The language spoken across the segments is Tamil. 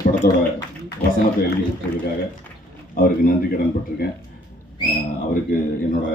திரைப்படத்தை எழுதி கொடுத்ததுக்காக அவருக்கு நன்றி கடன் பட்டிருக்கேன். அவருக்கு என்னோட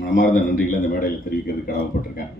மனமார்ந்த நன்றிகளை இந்த மேடையில் தெரிவிக்கிறதுக்கு கடமைப்பட்டிருக்கேன்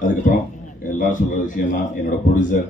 அதுக்கப்புறம் எல்லாரும் சொல்கிற விஷயம்னா என்னோடய ப்ரொடியூசர்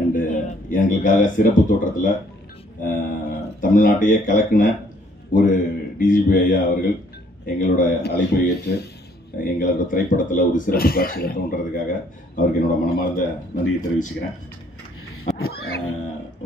அண்டு எங்களுக்காக சிறப்பு தோற்றத்தில் தமிழ்நாட்டையே கலக்கின ஒரு டிஜிபி ஐயா அவர்கள் எங்களோட அழைப்பை ஏற்று எங்களோட திரைப்படத்தில் ஒரு சிறப்பு காட்சியை தோன்றதுக்காக அவருக்கு என்னோட மனமார்ந்த நன்றியை தெரிவிச்சுக்கிறேன். உண்மையிலே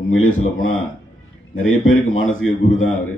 உண்மையிலேயே சொல்லப்போனால் நிறைய பேருக்கு மானசீக குரு தான் அவர்.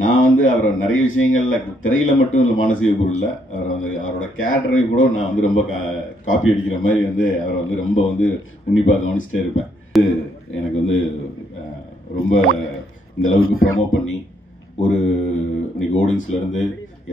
நான் வந்து அவரை நிறைய விஷயங்கள்ல திரையில் மட்டும் இல்லை மானசீக குரு இல்லை. அவர் வந்து அவரோட கேரக்டரை கூட நான் வந்து ரொம்ப கா காப்பி அடிக்கிற மாதிரி வந்து அவரை வந்து ரொம்ப வந்து உன்னிப்பாக கவனிச்சிட்டே இருப்பேன். இது எனக்கு வந்து ரொம்ப இந்த அளவுக்கு ப்ரமோ பண்ணி ஒரு இன்னைக்கு ஓடியன்ஸ்லேருந்து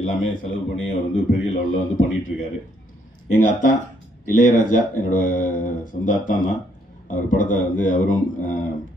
எல்லாமே செலவு பண்ணி அவர் வந்து பெரிய லெவலில் வந்து பண்ணிகிட்ருக்காரு எங்கள் அத்தான் இளையராஜா என்னோட சொந்த அத்தான் தான். அவர் படத்தை வந்து அவரும்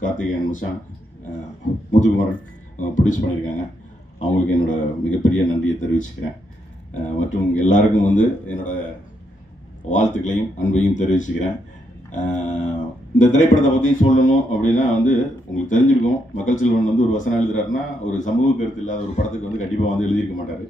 கார்த்திகேயன் முஷான் ஆஹ், முத்துக்குமரன் ப்ரொடியூஸ் பண்ணியிருக்காங்க. அவங்களுக்கு என்னோட மிகப்பெரிய நன்றியை தெரிவிச்சுக்கிறேன். மற்றும் எல்லாருக்கும் வந்து என்னோடய வாழ்த்துக்களையும் அன்பையும் தெரிவிச்சுக்கிறேன். இந்த திரைப்படத்தை பற்றி சொல்லணும் அப்படின்னா வந்து உங்களுக்கு தெரிஞ்சிருக்கும். மக்கள் செல்வன் வந்து ஒரு வசனம் எழுதுறாருன்னா ஒரு சமூக கருத்து இல்லாத ஒரு படத்துக்கு வந்து கண்டிப்பாக வந்து எழுதியிருக்க மாட்டார்.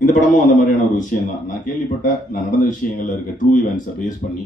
இந்த படமும் அந்த மாதிரியான ஒரு விஷயம் தான் நான் கேள்விப்பட்ட நான் நடந்த விஷயங்களில் இருக்க ட்ரூ இவெண்ட்ஸை பேஸ் பண்ணி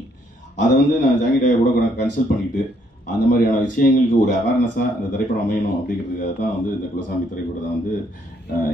அதை வந்து நான் ஜாங்கிட்டாய கூட நான் கன்சல்ட் பண்ணிவிட்டு அந்த மாதிரியான விஷயங்களுக்கு ஒரு அவேர்னஸாக இந்த திரைப்படம் அமையணும் அப்படிங்கிறதுக்காக தான் வந்து இந்த குலசாமி திரைப்படத்தை வந்து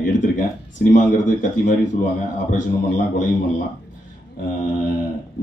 எடுத்திருக்கேன். சினிமாங்கிறது கத்தி மாதிரின்னு சொல்லுவாங்க. ஆப்ரேஷனும் பண்ணலாம் கொலையும் பண்ணலாம்.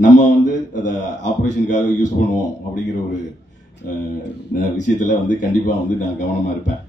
நம்ம வந்து அதை ஆப்ரேஷனுக்காக யூஸ் பண்ணுவோம் அப்படிங்கிற ஒரு விஷயத்தில் வந்து கண்டிப்பாக வந்து நான் கவனமாக இருப்பேன்.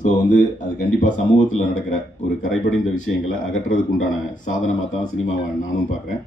ஸோ வந்து அது கண்டிப்பாக சமூகத்தில் நடக்கிற ஒரு கரைபடிந்த விஷயங்களை அகற்றுறதுக்கு உண்டான சாதனமாக தான் சினிமாவை நானும் பார்க்குறேன்.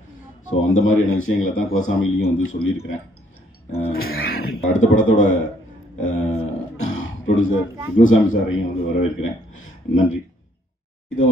ஸோ அந்த மாதிரியான விஷயங்களை தான் கோசாமிலையும் வந்து சொல்லியிருக்கிறேன். அடுத்த படத்தோட ப்ரொடியூசர் குருசாமி சாரையும் வந்து வரவேற்கிறேன். நன்றி. இது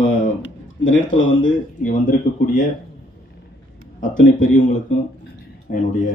இந்த நேரத்தில் வந்து இங்கே வந்திருக்கக்கூடிய அத்தனை பெரியவங்களுக்கும் என்னுடைய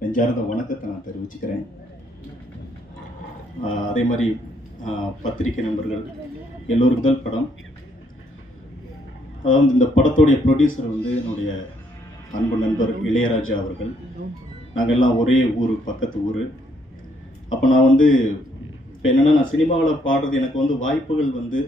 நெஞ்சார்ந்த வணக்கத்தை நான் தெரிவிச்சுக்கிறேன். அதே மாதிரி பத்திரிகை நண்பர்கள் எல்லோரும் முதல் படம். அதாவது இந்த படத்துடைய ப்ரொடியூசர் வந்து என்னுடைய அன்பு நண்பர் இளையராஜா அவர்கள். நாங்கள் எல்லாம் ஒரே ஊர் பக்கத்து ஊர். அப்போ நான் வந்து இப்போ என்னென்னா நான் சினிமாவில் பாடுறது எனக்கு வந்து வாய்ப்புகள் வந்து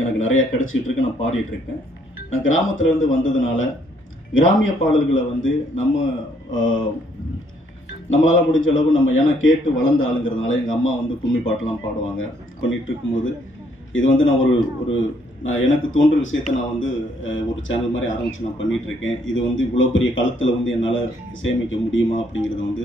எனக்கு நிறையா கிடச்சிட்டு இருக்கு நான் பாடிட்டுருக்கேன் நான் கிராமத்துலேருந்து வந்ததுனால கிராமிய பாடல்களை வந்து நம்ம நம்மளால் முடிஞ்ச அளவு நம்ம ஏன்னா கேட்டு வளர்ந்த ஆளுங்கிறதுனால எங்கள் அம்மா வந்து கும்மி பாட்டெல்லாம் பாடுவாங்க. பண்ணிகிட்டு இருக்கும்போது இது வந்து நான் ஒரு ஒரு நான் எனக்கு தோன்ற விஷயத்த நான் வந்து ஒரு சேனல் மாதிரி ஆரம்பித்து நான் பண்ணிகிட்ருக்கேன் இது வந்து இவ்வளோ பெரிய களத்தில் வந்து என்னால் இசையமைக்க முடியுமா அப்படிங்கிறத வந்து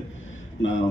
நான்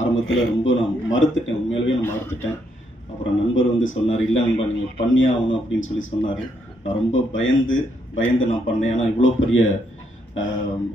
ஆரம்பத்தில் ரொம்ப நான் மறுத்துட்டேன். உண்மையிலேயே நான் மறுத்துட்டேன். அப்புறம் நண்பர் வந்து சொன்னார் இல்லை நண்பா நீங்கள் பண்ணியாகணும் அப்படின்னு சொல்லி சொன்னார். நான் ரொம்ப பயந்து பயந்து நான் பண்ணேன். ஏன்னா இவ்வளோ பெரிய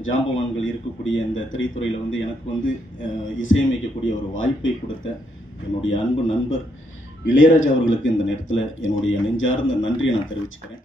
ஜாம்பவான்கள் இருக்கக்கூடிய இந்த திரைத்துறையில் வந்து எனக்கு வந்து இசையமைக்கக்கூடிய ஒரு வாய்ப்பை கொடுத்த என்னுடைய அன்பு நண்பர் இளையராஜா அவர்களுக்கு இந்த நேரத்தில் என்னுடைய நெஞ்சார்ந்த நன்றியை நான் தெரிவிச்சுக்கிறேன்.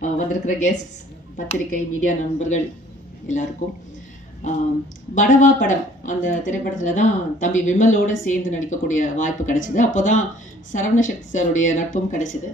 ஆஹ் வந்திருக்கிற கெஸ்ட் பத்திரிகை மீடியா நண்பர்கள் எல்லாருக்கும். ஆஹ் படவா படம் அந்த திரைப்படத்தில் தான் தம்பி விமலோட சேர்ந்து நடிக்கக்கூடிய வாய்ப்பு கிடைச்சிது. அப்போ தான் சரவண சக்தி சாருடைய நட்பும் கிடைச்சிது.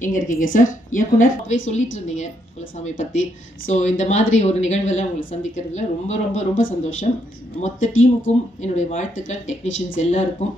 எங்கே இருக்கீங்க சார் இயக்குனர் அப்பவே சொல்லிட்டு இருந்தீங்க குலசாமி பற்றி ஸோ இந்த மாதிரி ஒரு நிகழ்வில் உங்களை சந்திக்கிறதுல ரொம்ப ரொம்ப ரொம்ப சந்தோஷம். மொத்த டீமுக்கும் என்னுடைய வாழ்த்துக்கள் டெக்னீஷியன்ஸ் எல்லாருக்கும்.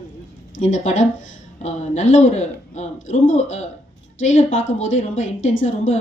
இந்த படம் நல்ல ஒரு ஆஹ், ரொம்ப ட்ரெய்லர் பார்க்கும்போதே ரொம்ப இன்டென்ஸாக ரொம்ப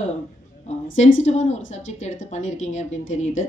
சென்சிட்டிவான ஒரு சப்ஜெக்ட் எடுத்து பண்ணியிருக்கீங்க அப்படின்னு தெரியுது.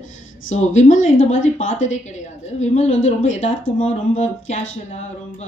ஸோ விமல் இந்த மாதிரி பார்த்ததே கிடையாது. விமல் வந்து ரொம்ப யதார்த்தமாக ரொம்ப கேஷுவலாக ரொம்ப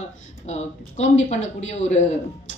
காமெடி பண்ணக்கூடிய ஒரு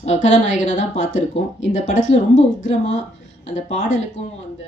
அஹ், கதாநாயகனை தான் பார்த்துருக்கோம். இந்த படத்தில் ரொம்ப உக்ரமாக அந்த பாடலுக்கும் அந்த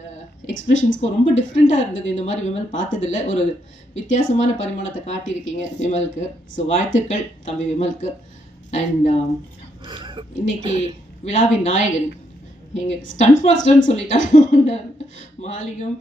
எக்ஸ்பிரஷன்ஸ்க்கும் ரொம்ப டிஃப்ரெண்ட்டாக இருந்தது. இந்த மாதிரி விமல் பார்த்ததில்ல. ஒரு வித்தியாசமான பரிமாணத்தை காட்டியிருக்கீங்க விமலுக்கு. ஸோ வாழ்த்துக்கள் தம்பி விமலுக்கு. அண்ட் இன்னைக்கு விழாவின் நாயகன். நீங்கள் ஸ்டன்ட் மாஸ்டர்னு சொல்லிட்டாங்க. மாலிகம்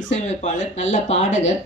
இசையமைப்பாளர் நல்ல பாடகர்.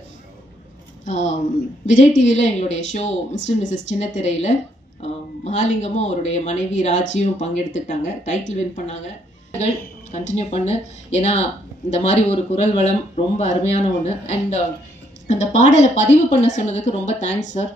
விஜய் டிவியில் எங்களுடைய ஷோ மிஸ்டர் மிஸ்ஸஸ் சின்னத்திரையில் மகாலிங்கமும் அவருடைய மனைவி ராஜியும் பங்கெடுத்துக்கிட்டாங்க. டைட்டில் வின் பண்ணாங்க. கண்டினியூ பண்ணு. ஏன்னா இந்த மாதிரி ஒரு குரல் வளம் ரொம்ப அருமையான ஒன்று அண்ட் அந்த பாடலை பதிவு பண்ண சொன்னதுக்கு ரொம்ப தேங்க்ஸ் சார்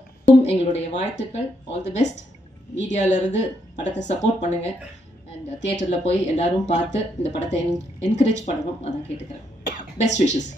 எங்களுடைய வாழ்த்துக்கள். ஆல் தி பெஸ்ட் மீடியாவிலேருந்து படத்தை சப்போர்ட் பண்ணுங்கள் அண்ட் தியேட்டரில் போய் எல்லாரும் பார்த்து இந்த படத்தை என்கரேஜ் பண்ணணும். அதான் கேட்டுக்கிறேன். பெஸ்ட் விஷஸ்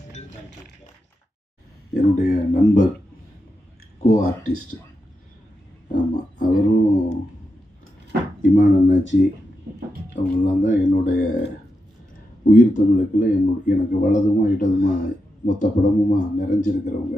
என்னுடைய நண்பர் கோ ஆர்டிஸ்ட் ஆமாம் அவரும் இமான் அண்ணாச்சி அவங்கெல்லாம் தான் என்னுடைய உயிர் தமிழுக்கில் என்னோட எனக்கு வலதுமா இடதுமா மொத்த படமுமா நிறைஞ்சிருக்கிறவங்க.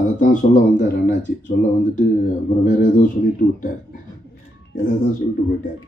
அதைத்தான் சொல்ல வந்தார் அண்ணாச்சி. சொல்ல வந்துட்டு அப்புறம் வேறு ஏதோ சொல்லிட்டு விட்டார். எதாவது சொல்லிட்டு போயிட்டார்.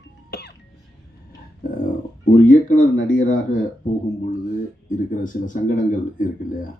ஒரு இயக்குனர் நடிகராக போகும் பொழுது இருக்கிற சில சங்கடங்கள் இருக்கு இல்லையா?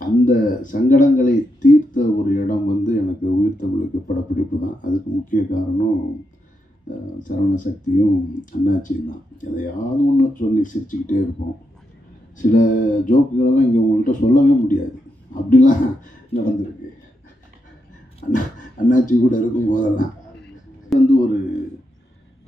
அந்த சங்கடங்களை தீர்த்த ஒரு இடம் வந்து எனக்கு உயிர் தமிழுக்கு படப்பிடிப்பு தான். அதுக்கு முக்கிய காரணம் சரவண சக்தியும் அண்ணாச்சியும் தான். எதையாவது ஒன்று சொல்லி சிரிச்சுக்கிட்டே இருப்போம். சில ஜோக்குகளெல்லாம் இங்கே உங்கள்கிட்ட சொல்லவே முடியாது. அப்படிலாம் நடந்திருக்கு. அண்ணா அண்ணாச்சி கூட இருக்கும் போதெல்லாம் வந்து ஒரு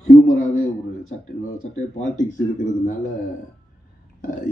ஹியூமராகவே ஒரு சட்டை சட்டை பாலிட்டிக்ஸ் இருக்கிறதுனால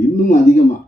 இன்னும் அதிகமாக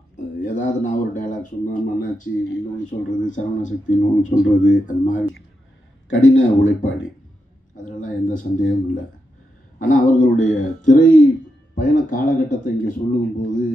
ஏதாவது நான் ஒரு டைலாக் சொன்னால் மன்னாச்சி இன்னொன்று சொல்கிறது சரவண சக்தி இன்னொன்று சொல்கிறது அது மாதிரி கடின உழைப்பாளி. அதிலெல்லாம் எந்த சந்தேகமும் இல்லை. ஆனால் அவர்களுடைய திரை பயண காலகட்டத்தை இங்கே சொல்லும்போது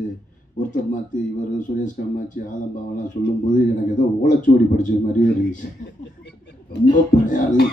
ஒருத்தர் மாற்றி இவர் சுரேஷ் காமாட்சி ஆலம்பாவெல்லாம் சொல்லும்போது எனக்கு ஏதோ ஓலைச்சுவடி படிச்ச மாதிரியே இருந்துச்சு. ரொம்ப பழைய ஆளுங்க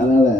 அதனால்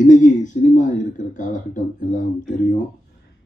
இன்னைக்கு சினிமா இருக்கிற காலகட்டம் எல்லாம் தெரியும்.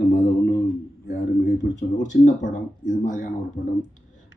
நம்ம அதை ஒன்றும் யாரும் மிகைப்பிடிச்சோம் ஒரு சின்ன படம் இது மாதிரியான ஒரு படம்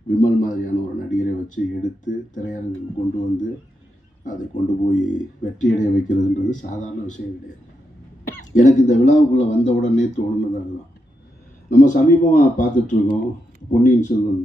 விமல் மாதிரியான ஒரு நடிகரை வச்சு எடுத்து திரையரங்குக்கு கொண்டு வந்து அதை கொண்டு போய் வெற்றியடைய வைக்கிறதுன்றது சாதாரண விஷயம் கிடையாது. எனக்கு இந்த விழாவுக்குள்ளே வந்த உடனே தோணுனது அதுதான். நம்ம சமீபமாக பார்த்துட்ருக்கோம் பொன்னியின் செல்வன்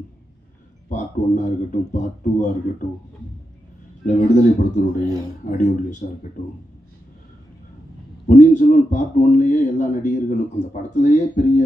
பார்ட் ஒன்னாக இருக்கட்டும் பார்ட் டூவாக இருக்கட்டும். இல்லை விடுதலை படத்தினுடைய ஆடியோ ரிலீஸாக இருக்கட்டும். பொன்னியின் செல்வன் பார்ட் ஒன்லேயே எல்லா நடிகர்களும் அந்த படத்துலேயே பெரிய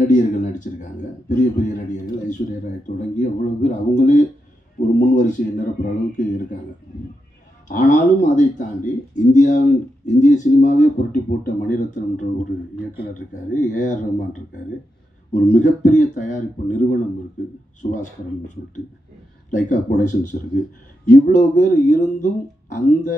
நடிகர்கள் நடிச்சிருக்காங்க. பெரிய பெரிய நடிகர்கள் ஐஸ்வர்யா ராய் தொடங்கி அவ்வளோ பேர் அவங்களே ஒரு முன்வரிசையை நிரப்புகிற நிரப்புற அளவுக்கு இருக்காங்க. ஆனாலும் அதை தாண்டி இந்தியாவின் இந்திய சினிமாவே புரட்டி போட்ட மணிரத்னம்ன்ற ஒரு இயக்குனர் இருக்கார் ஏஆர் ரஹ்மான் இருக்கார். ஒரு மிகப்பெரிய தயாரிப்பு நிறுவனம் இருக்குது சுபாஸ்கரன் சொல்லிட்டு. லைக்கா ப்ரொடக்ஷன்ஸ் இருக்குது இவ்வளோ பேர் இருந்தும் அந்த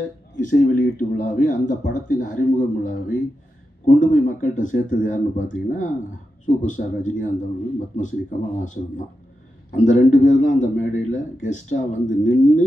இசை வெளியீட்டு விழாவை அந்த படத்தின் அறிமுக விழாவை கொண்டு போய் மக்கள்கிட்ட சேர்த்தது யாருன்னு பார்த்தீங்கன்னா சூப்பர் ஸ்டார் ரஜினிகாந்த் அவர்கள் பத்மஸ்ரீ கமல்ஹாசன் தான். அந்த ரெண்டு பேர் தான் அந்த மேடையில் கெஸ்ட்டாக வந்து நின்று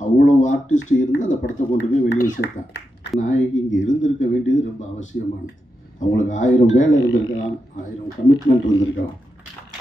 அவ்வளோ ஆர்டிஸ்ட் இருந்து அந்த படத்தை கொண்டு போய் வெளியே சேர்த்தேன் நாயகி இங்கே இருந்திருக்க வேண்டியது ரொம்ப அவசியமானது. அவங்களுக்கு ஆயிரம் வேலை இருந்திருக்கலாம் ஆயிரம் கமிட்மெண்ட் இருந்திருக்கலாம்.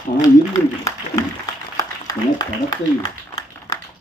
ஆனால் இருந்திருக்கலாம். படத்தை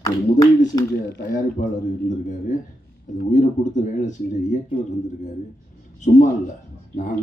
ஒரு முதலீடு செஞ்ச தயாரிப்பாளர் இருந்திருக்காரு. அது உயிரை கொடுத்து வேலை செஞ்ச இயக்குனர் இருந்திருக்காரு. சும்மா இல்லை. நான்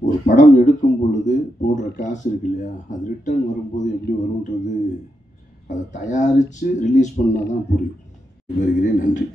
ஒரு படம் எடுக்கும் பொழுது போடுற காசு இருக்கு இல்லையா? அது ரிட்டர்ன் வரும்போது எப்படி வரும்ன்றது அதை தயாரித்து ரிலீஸ் பண்ணால் தான் புரியும். வருகிறேன் நன்றி.